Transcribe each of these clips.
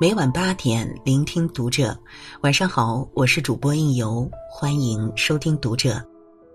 每晚八点，聆听读者。晚上好，我是主播应由，欢迎收听读者。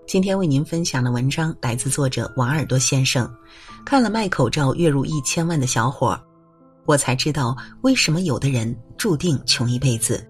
今天为您分享的文章来自作者王耳朵先生。看了卖口罩月入一千万的小伙，我才知道为什么有的人注定穷一辈子。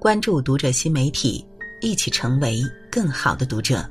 关注读者新媒体，一起成为更好的读者。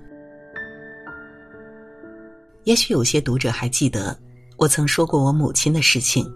也许有些读者还记得，我曾说过我母亲的事情。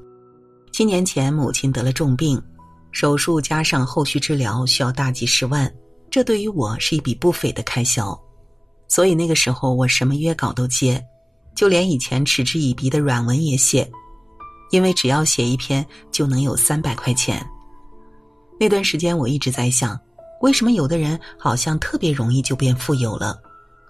七年前，母亲得了重病，手术加上后续治疗需要大几十万，这对于我是一笔不菲的开销。所以那个时候，我什么约稿都接，就连以前嗤之以鼻的软文也写，因为只要写一篇就能有三百块钱。那段时间，我一直在想，为什么有的人好像特别容易就变富有了，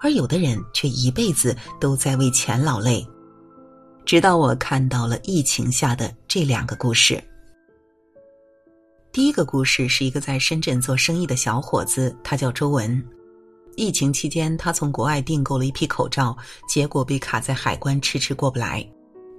而有的人却一辈子都在为钱劳累。直到我看到了疫情下的这两个故事。第一个故事是一个在深圳做生意的小伙子，他叫周文。疫情期间，他从国外订购了一批口罩，结果被卡在海关，迟迟过不来。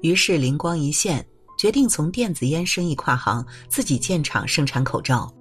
于是灵光一现，决定从电子烟生意跨行，自己建厂生产口罩。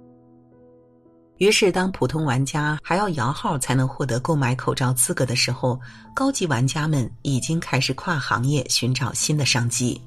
于是，当普通玩家还要摇号才能获得购买口罩资格的时候，高级玩家们已经开始跨行业寻找新的商机。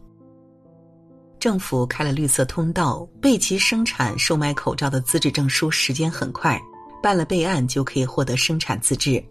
政府开了绿色通道，备齐生产、售卖口罩的资质证书，时间很快，办了备案就可以获得生产资质。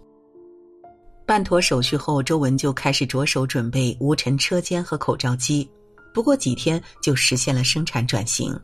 办妥手续后，周文就开始着手准备无尘车间和口罩机，不过几天就实现了生产转型。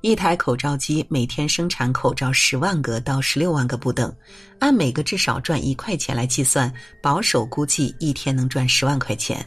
一台口罩机每天生产口罩十万个到十六万个不等，按每个至少赚一块钱来计算，保守估计一天能赚十万块钱。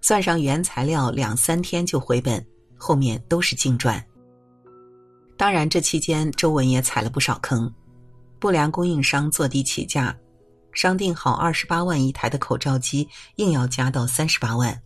算上原材料，两三天就回本，后面都是净赚。当然，这期间周文也踩了不少坑，不良供应商坐地起价，商定好二十八万一台的口罩机，硬要加到三十八万。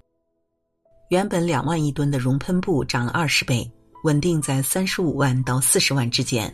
原本两万一吨的熔喷布涨了二十倍。稳定在三十五万到四十万之间。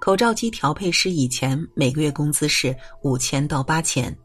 口罩机调配师以前每个月工资是五千到八千，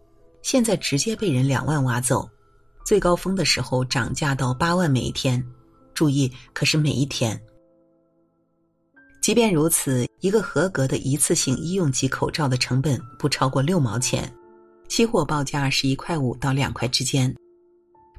现在直接被人两万挖走。最高峰的时候涨价到八万每一天，注意可是每一天。即便如此，一个合格的一次性医用级口罩的成本不超过六毛钱，期货报价是一块五到两块之间。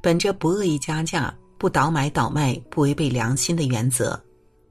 本着不恶意加价。不倒买倒卖，不违背良心的原则。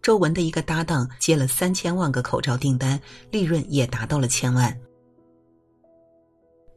周文的一个搭档接了三千万个口罩订单，利润也达到了千万。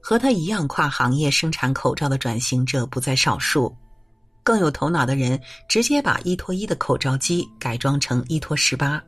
和他一样跨行业生产口罩的转型者不在少数，更有头脑的人直接把一拖一的口罩机改装成一拖十八，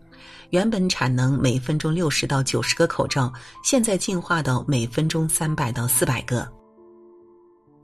原本产能每分钟六十到九十个口罩，现在进化到每分钟三百到四百个。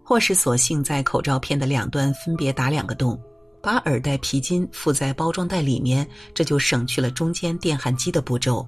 或是索性在口罩片的两端分别打两个洞，把耳带皮筋附在包装袋里面，这就省去了中间电焊机的步骤。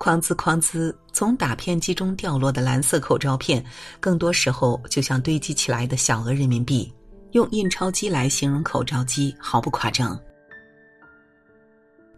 哐滋哐滋，从打片机中掉落的蓝色口罩片，更多时候就像堆积起来的小额人民币。用印钞机来形容口罩机毫不夸张。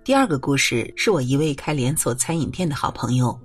第二个故事是我一位开连锁餐饮店的好朋友，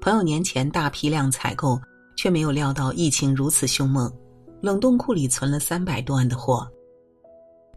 朋友年前大批量采购。却没有料到疫情如此凶猛，冷冻库里存了三百多万的货。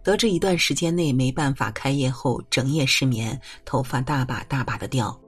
得知一段时间内没办法开业后，整夜失眠，头发大把大把的掉。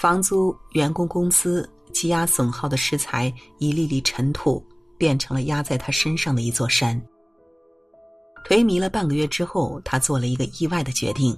房租、员工工资、积压损耗的食材，一粒粒尘土，变成了压在他身上的一座山。颓靡了半个月之后，他做了一个意外的决定，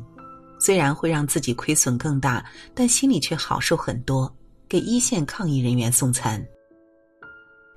虽然会让自己亏损更大，但心里却好受很多。给一线抗疫人员送餐。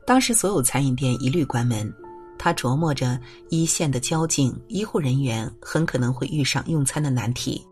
当时所有餐饮店一律关门，他琢磨着一线的交警、医护人员很可能会遇上用餐的难题，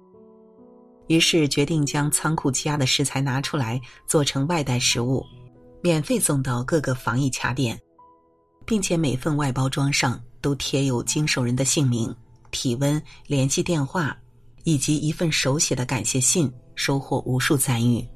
于是决定将仓库积压的食材拿出来做成外带食物，免费送到各个防疫卡点，并且每份外包装上都贴有经手人的姓名、体温、联系电话，以及一份手写的感谢信，收获无数赞誉。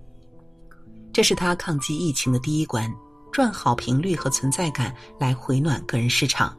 这是他抗击疫情的第一关，赚好评率和存在感来回暖个人市场。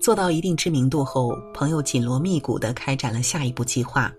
做到一定知名度后，朋友紧锣密鼓的开展了下一步计划：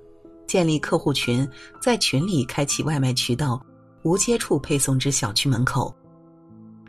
建立客户群，在群里开启外卖渠道，无接触配送至小区门口；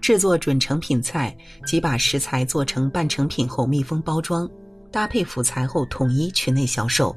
制作准成品菜，即把食材做成半成品后密封包装，搭配辅材后统一群内销售。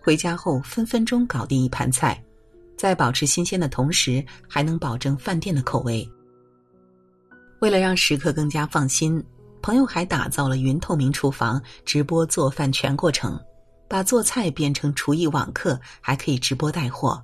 回家后分分钟搞定一盘菜，在保持新鲜的同时，还能保证饭店的口味。为了让食客更加放心，朋友还打造了云透明厨房，直播做饭全过程，把做菜变成厨艺网课，还可以直播带货。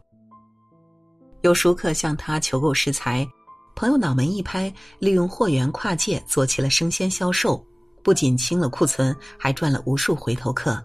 有熟客向他求购食材，朋友脑门一拍，利用货源跨界做起了生鲜销售，不仅清了库存，还赚了无数回头客。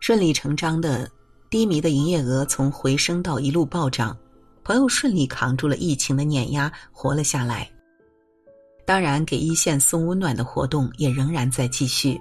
顺理成章的，低迷的营业额从回升到一路暴涨，朋友顺利扛住了疫情的碾压，活了下来。当然，给一线送温暖的活动也仍然在继续。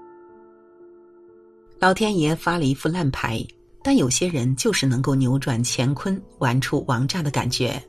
老天爷发了一副烂牌。但有些人就是能够扭转乾坤，玩出王炸的感觉。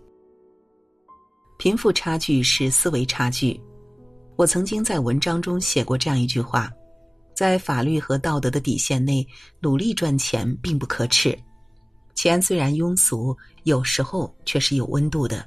贫富差距是思维差距。我曾经在文章中写过这样一句话：在法律和道德的底线内，努力赚钱并不可耻。钱虽然庸俗，有时候却是有温度的。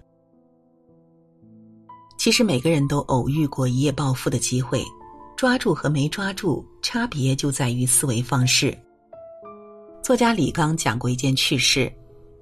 其实每个人都偶遇过一夜暴富的机会，抓住和没抓住，差别就在于思维方式。作家李刚讲过一件趣事，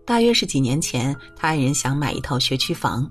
大约是几年前，他爱人想买一套学区房，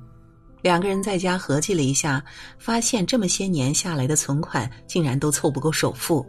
两个人在家合计了一下，发现这么些年下来的存款竟然都凑不够首付，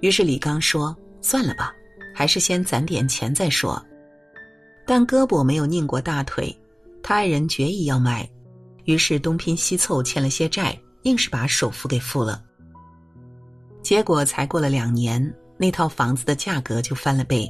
于是李刚说：“算了吧，还是先攒点钱再说。”但胳膊没有拧过大腿，他爱人决意要买，于是东拼西凑欠了些债，硬是把首付给付了。结果才过了两年。那套房子的价格就翻了倍，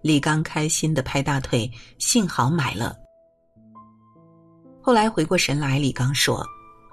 李刚开心的拍大腿，幸好买了。后来回过神来，李刚说，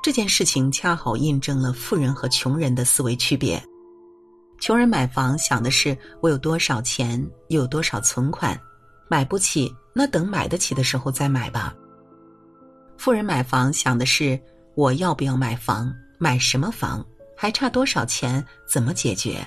这件事情恰好印证了富人和穷人的思维区别。穷人买房想的是我有多少钱，又有多少存款，买不起，那等买得起的时候再买吧。富人买房想的是我要不要买房，买什么房，还差多少钱，怎么解决。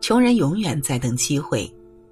穷人永远在等机会，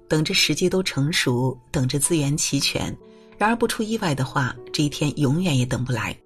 等着时机都成熟，等着资源齐全。然而不出意外的话，这一天永远也等不来。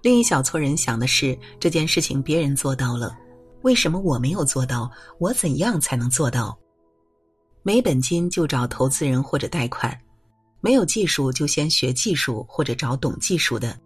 另一小撮人想的是这件事情别人做到了，为什么我没有做到？我怎样才能做到？没本金就找投资人或者贷款，没有技术就先学技术或者找懂技术的，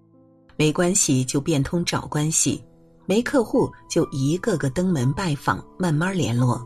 没关系就变通找关系。没客户就一个个登门拜访，慢慢联络，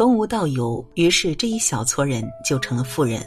从无到有，于是这一小撮人就成了富人。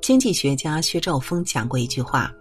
经济学家薛兆丰讲过一句话：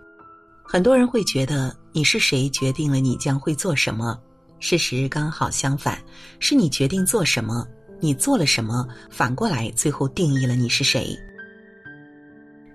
很多人会觉得你是谁决定了你将会做什么，事实刚好相反，是你决定做什么，你做了什么，反过来最后定义了你是谁。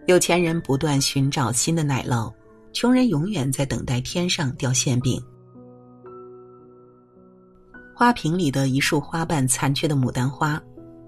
有钱人不断寻找新的奶酪。穷人永远在等待天上掉馅饼。花瓶里的一束花瓣残缺的牡丹花，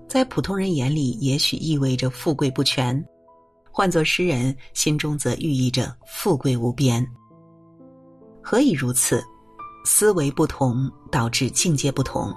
在普通人眼里也许意味着富贵不全，换作诗人心中则寓意着富贵无边。何以如此？思维不同导致境界不同。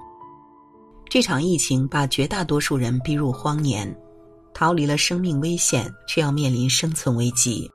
这场疫情把绝大多数人逼入荒年，逃离了生命危险，却要面临生存危机。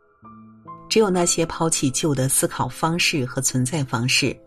只有那些抛弃旧的思考方式和存在方式，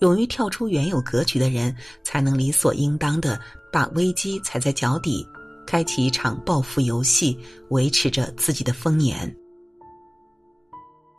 勇于跳出原有格局的人，才能理所应当的把危机踩在脚底，开启一场暴富游戏，维持着自己的丰年。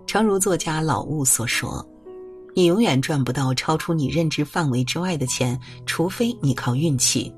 诚如作家老悟所说：“你永远赚不到超出你认知范围之外的钱，除非你靠运气。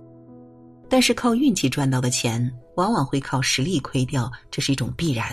但是靠运气赚到的钱，往往会靠实力亏掉，这是一种必然。”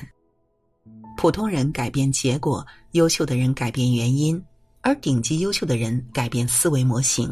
普通人改变结果，优秀的人改变原因，而顶级优秀的人改变思维模型。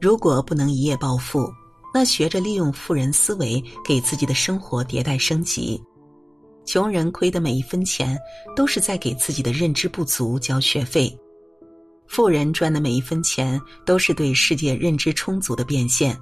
如果不能一夜暴富，那学着利用富人思维给自己的生活迭代升级。穷人亏的每一分钱，都是在给自己的认知不足交学费；富人赚的每一分钱，都是对世界认知充足的变现。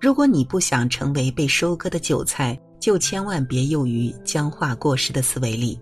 如果你不想成为被收割的韭菜，就千万别囿于僵化过时的思维里，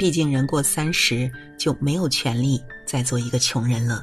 毕竟人过三十就没有权利再做一个穷人了。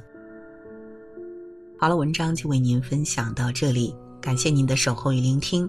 好了，文章就为您分享到这里，感谢您的守候与聆听，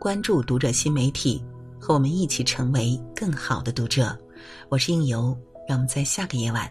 关注读者新媒体，和我们一起成为更好的读者。我是应由，让我们在下个夜晚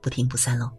不听不散喽。